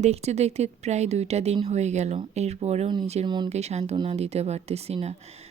দেখতে দেখতে প্রায় দুইটা দিন হয়ে গেল। এরপরেও নিজের মনকে সান্ত্বনা দিতে পারতেছি না।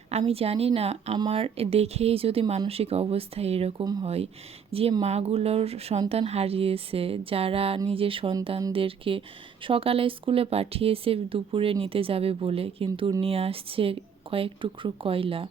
আমি জানি না, আমার দেখেই যদি মানসিক অবস্থা এরকম হয়, যে মাগুলোর সন্তান হারিয়েছে, যারা নিজের সন্তানদেরকে সকালে স্কুলে পাঠিয়েছে, দুপুরে নিতে যাবে বলে, কিন্তু নিয়ে আসছে কয়েক টুকরো কয়লা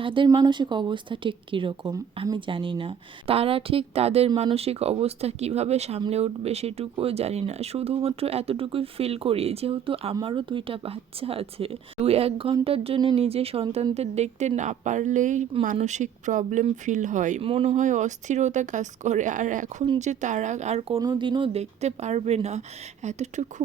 তাদের মানসিক অবস্থা ঠিক কীরকম? আমি জানি না। তারা ঠিক তাদের মানসিক অবস্থা কীভাবে সামলে উঠবে সেটুকুও জানি না। শুধুমাত্র এতটুকুই ফিল করি, যেহেতু আমারও দুইটা বাচ্চা আছে। দুই এক ঘণ্টার জন্য নিজের সন্তানদের দেখতে না পারলেই মানসিক প্রবলেম ফিল হয়। মনে হয় অস্থিরতা কাজ করে। আর এখন যে তারা আর কোনো দিনও দেখতে পারবে না, এতটুকু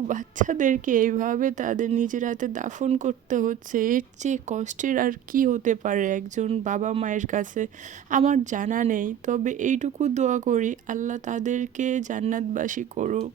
বাচ্চাদেরকে এইভাবে তাদের নিজের হাতে দাফন করতে হচ্ছে, এর চেয়ে কষ্টের আর কি হতে পারে একজন বাবা মায়ের কাছে আমার জানা নেই। তবে এইটুকু দোয়া করি, আল্লাহ তাদেরকে জান্নাতবাসী করুক।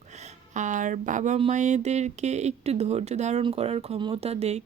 আর বাবা মায়েদেরকে একটু ধৈর্য ধারণ করার ক্ষমতা দেখ।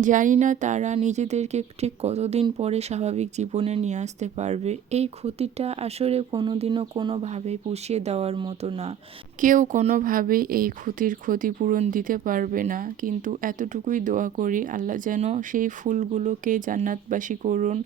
জানি না তারা নিজেদেরকে ঠিক কতদিন পরে স্বাভাবিক জীবনে নিয়ে আসতে পারবে। এই ক্ষতিটা আসলে কোনোদিনও কোনোভাবেই পুষিয়ে দেওয়ার মতো না। কেউ কোনোভাবেই এই ক্ষতির ক্ষতিপূরণ দিতে পারবে না। কিন্তু এতটুকুই দোয়া করি, আল্লাহ যেন সেই ফুলগুলোকে জান্নাতবাসী করুন।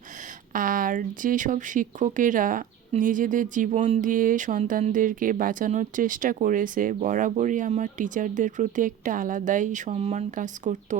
আর যেসব শিক্ষকেরা নিজেদের জীবন দিয়ে সন্তানদেরকে বাঁচানোর চেষ্টা করেছে। বরাবরই আমার টিচারদের প্রতি একটা আলাদাই সম্মান কাজ করত।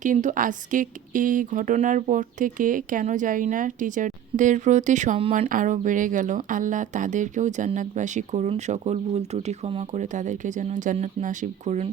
কিন্তু আজকে এই ঘটনার পর থেকে কেন জানি না টিচারদের প্রতি সম্মান আরও বেড়ে গেল। আল্লাহ তাদেরকেও জান্নাতবাসী করুন, সকল ভুল ত্রুটি ক্ষমা করে তাদেরকে যেন জান্নাত নাসিব করুন।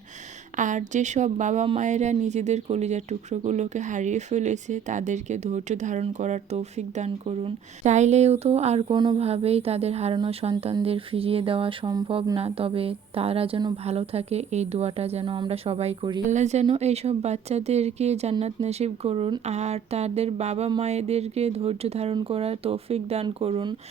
আর যেসব বাবা মায়েরা নিজেদের কলিজার টুকরোগুলোকে হারিয়ে ফেলেছে, তাদেরকে ধৈর্য ধারণ করার তৌফিক দান করুন। চাইলেও তো আর কোনোভাবেই তাদের হারানো সন্তানদের ফিরিয়ে দেওয়া সম্ভব না, তবে তারা যেন ভালো থাকে, এই দোয়াটা যেন আমরা সবাই করি। আল্লাহ যেন এইসব বাচ্চাদেরকে জান্নাত নসিব করুন, আর তাদের বাবা মায়েদেরকে ধৈর্য ধারণ করার তৌফিক দান করুন।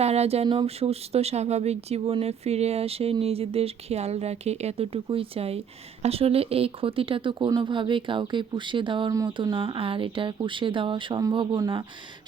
তারা যেন সুস্থ, স্বাভাবিক জীবনে ফিরে আসে, নিজেদের খেয়াল রাখে, এতটুকুই চাই। আসলে এই ক্ষতিটা তো কোনোভাবেই কাউকে পুষে দেওয়ার মতো না, আর এটা পুষিয়ে দেওয়া সম্ভবও না।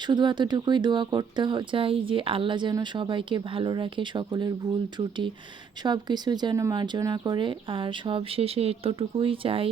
শুধু এতটুকুই দোয়া করতে চাই যে আল্লাহ যেন সবাইকে ভালো রাখে, সকলের ভুল, ত্রুটি সব কিছু যেন মার্জনা করে, আর সব শেষে এতটুকুই চাই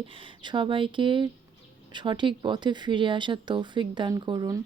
সবাইকে সঠিক পথে ফিরে আসার তৌফিক দান করুন।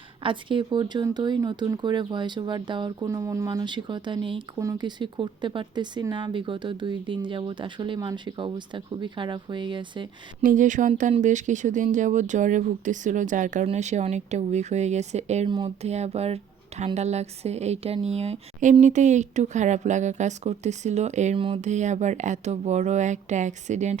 আজকে এ পর্যন্তই। নতুন করে ভয়েস ওভার দেওয়ার কোনো মন মানসিকতা নেই। কোনো কিছুই করতে পারতেছি না। বিগত দুই দিন যাবৎ আসলে মানসিক অবস্থা খুবই খারাপ হয়ে গেছে। নিজের সন্তান বেশ কিছুদিন যাবৎ জ্বরে ভুগতেছিল, যার কারণে সে অনেকটা উইক হয়ে গেছে। এর মধ্যে আবার ঠান্ডা লাগছে, এইটা নিয়ে। এমনিতেই একটু খারাপ লাগা কাজ করতেছিল। এর মধ্যেই আবার এত বড় একটা অ্যাক্সিডেন্ট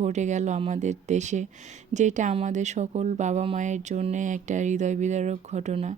ঘটে গেল আমাদের দেশে, যেটা আমাদের সকল বাবা মায়ের জন্য একটা হৃদয় বিদারক ঘটনা।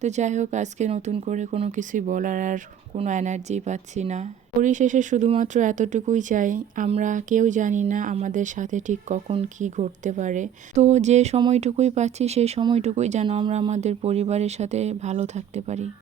তো যাই হোক, আজকে নতুন করে কোনো কিছুই বলার আর কোনো এনার্জি পাচ্ছি না। পরিশেষে শুধুমাত্র এতটুকুই চাই, আমরা কেউ জানি না আমাদের সাথে ঠিক কখন কি ঘটতে পারে। তো যে সময়টুকুই পাচ্ছি সেই সময়টুকুই যেন আমরা আমাদের পরিবারের সাথে ভালো থাকতে পারি।